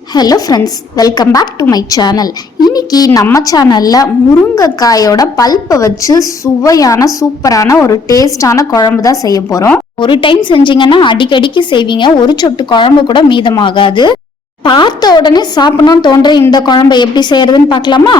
Hello friends welcome back to my channel இன்னைக்கு நம்ம சேனலில் முருங்கைக்காயோட பல்ப்பை வச்சு சுவையான சூப்பரான ஒரு டேஸ்டான குழம்பு தான் செய்ய போகிறோம் ஒரு டைம் செஞ்சீங்கன்னா அடிக்கடிக்கு செய்வீங்க. ஒரு சொட்டு குழம்பு கூட மீதமாகாது. பார்த்த உடனே சாப்பிடணும் தோன்ற இந்த குழம்பை எப்படி செய்யறதுன்னு பார்க்கலாமா?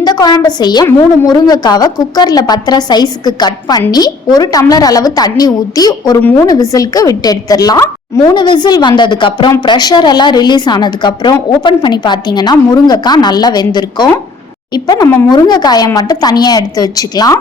இந்த குழம்பு செய்ய மூணு முருங்கைக்காவை குக்கரில் பத்திர சைஸுக்கு கட் பண்ணி ஒரு டம்ளர் அளவு தண்ணி ஊற்றி ஒரு மூணு விசிலுக்கு விட்டு எடுத்துடலாம். மூணு விசில் வந்ததுக்கு அப்புறம் ப்ரெஷர் எல்லாம் ரிலீஸ் ஆனதுக்கு அப்புறம் ஓப்பன் பண்ணி பார்த்தீங்கன்னா முருங்கைக்காய் நல்லா வெந்திருக்கும். இப்போ நம்ம முருங்கைக்காயை மட்டும் தனியாக எடுத்து வச்சுக்கலாம்.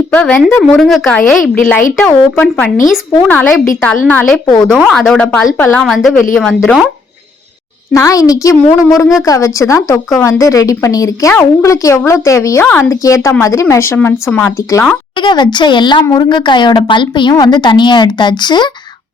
இப்போ வெந்த முருங்கைக்காயை இப்படி லைட்டாக ஓப்பன் பண்ணி ஸ்பூனால இப்படி தள்ளினாலே போதும். அதோட பல்பெல்லாம் வந்து வெளியே வந்துடும் நான் இன்னைக்கு மூணு முருங்கைக்காய் வச்சு தான் தொக்கை வந்து ரெடி பண்ணியிருக்கேன். உங்களுக்கு எவ்வளோ தேவையோ அதுக்கேற்ற மாதிரி மெஷர்மெண்ட்ஸை மாற்றிக்கலாம் வேக வச்ச எல்லா முருங்கைக்காயோட பல்ப்பையும் வந்து தனியாக எடுத்தாச்சு.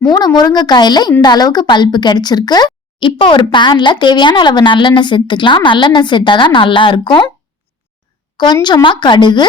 மூணு முருங்கைக்காயில் இந்த அளவுக்கு பல்ப்பு கிடைச்சிருக்கு. இப்போ ஒரு பேனில் தேவையான அளவு நல்லெண்ணெய் சேர்த்துக்கலாம். நல்லெண்ணெய் சேர்த்தா தான் நல்லா இருக்கும். கொஞ்சமாக கடுகு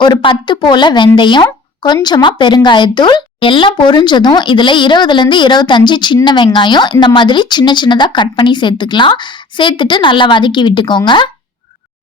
ஒரு பத்து போல வெந்தயம் கொஞ்சமாக பெருங்காயத்தூள். எல்லாம் பொரிஞ்சதும் இதில் இருபதுலேருந்து இருபத்தஞ்சு சின்ன வெங்காயம் இந்த மாதிரி சின்ன சின்னதாக கட் பண்ணி சேர்த்துக்கலாம். சேர்த்துட்டு நல்லா வதக்கி விட்டுக்கோங்க.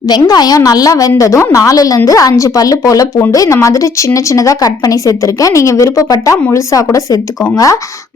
வெங்காயம் நல்லா வெந்ததும் நாலுலேருந்து அஞ்சு பல்லு போல் பூண்டு இந்த மாதிரி சின்ன சின்னதாக கட் பண்ணி சேர்த்துருக்கேன். நீங்கள் விருப்பப்பட்டால் முழுசாக கூட சேர்த்துக்கோங்க.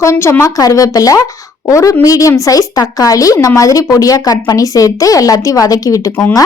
கொஞ்சமாக கருவேப்பிலை ஒரு மீடியம் சைஸ் தக்காளி இந்த மாதிரி பொடியாக கட் பண்ணி சேர்த்து எல்லாத்தையும் வதக்கி விட்டுக்கோங்க.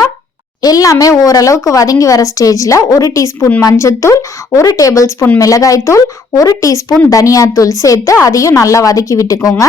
எல்லாமே ஓரளவுக்கு வதங்கி வர ஸ்டேஜில் ஒரு டீஸ்பூன் மஞ்சத்தூள் ஒரு டேபிள் ஸ்பூன் மிளகாய்த்தூள் ஒரு டீஸ்பூன் தனியாத்தூள் சேர்த்து அதையும் நல்லா வதக்கி விட்டுக்கோங்க.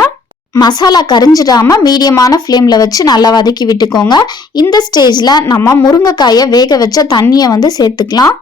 மசாலா கரிஞ்சிடாமல் மீடியமான ஃப்ளேமில் வச்சு நல்லா வதக்கி விட்டுக்கோங்க. இந்த ஸ்டேஜில் நம்ம முருங்கைக்காயை வேக வச்ச தண்ணியை வந்து சேர்த்துக்கலாம்.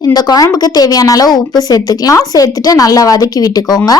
இந்த குழம்புக்கு தேவையான அளவு உப்பு சேர்த்துக்கலாம். சேர்த்துட்டு நல்லா வதக்கி விட்டுக்கோங்க.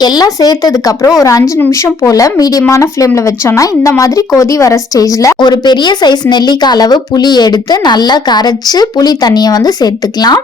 எல்லாம் சேர்த்ததுக்கப்புறம் ஒரு அஞ்சு நிமிஷம் போல் மீடியமான ஃப்ளேமில் வச்சோன்னா இந்த மாதிரி கொதி வர ஸ்டேஜில் ஒரு பெரிய சைஸ் நெல்லிக்காய் அளவு புளி எடுத்து நல்லா கரைச்சி புளி தண்ணியை வந்து சேர்த்துக்கலாம்.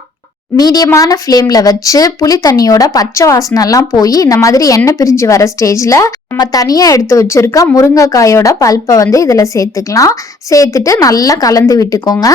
மீடியமான ஃப்ளேம்ல வச்சு புளி தண்ணியோட பச்சை வாசனெல்லாம் போய் இந்த மாதிரி எண்ணெய் பிரிஞ்சு வர ஸ்டேஜ்ல நம்ம தனியா எடுத்து வச்சிருக்க முருங்கைக்காயோட பல்ப்பை வந்து இதுல சேர்த்துக்கலாம். சேர்த்துட்டு நல்லா கலந்து விட்டுக்கோங்க.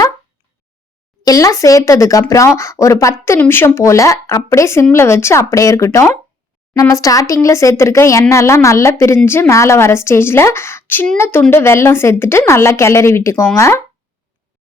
எல்லாம் சேர்த்ததுக்கு அப்புறம் ஒரு பத்து நிமிஷம் போல அப்படியே சிம்ல வச்சு அப்படியே இருக்கட்டும். நம்ம ஸ்டார்டிங்கில் சேர்த்துருக்க எண்ணெய்லாம் நல்லா பிரிஞ்சு மேலே வர ஸ்டேஜில் சின்ன துண்டு வெல்லம் சேர்த்துட்டு நல்லா கிளறி விட்டுக்கோங்க.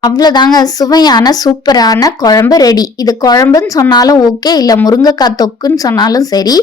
அவ்வளோதாங்க சுவையான சூப்பரான குழம்பு ரெடி இது குழம்புன்னு சொன்னாலும் ஓகே இல்லை முருங்கைக்காய் தொக்குன்னு சொன்னாலும் சரி.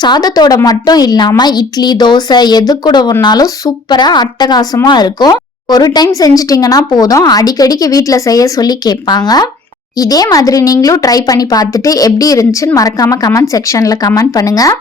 சாதத்தோட மட்டும் இல்லாமல் இட்லி தோசை எது கூட ஒன்றாலும் சூப்பராக அட்டகாசமாக இருக்கும். ஒரு டைம் செஞ்சிட்டிங்கன்னா போதும். அடிக்கடிக்கு வீட்டில் செய்ய சொல்லி கேட்பாங்க. இதே மாதிரி நீங்களும் ட்ரை பண்ணி பார்த்துட்டு எப்படி இருந்துச்சுன்னு மறக்காமல் கமெண்ட் செக்ஷனில் கமெண்ட் பண்ணுங்கள்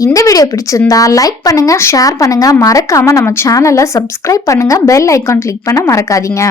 இந்த வீடியோ பிடிச்சிருந்தா லைக் பண்ணுங்கள் ஷேர் பண்ணுங்கள் மறக்காமல் நம்ம சேனலை சப்ஸ்கிரைப் பண்ணுங்க. பெல் ஐக்கான் கிளிக் பண்ண மறக்காதீங்க.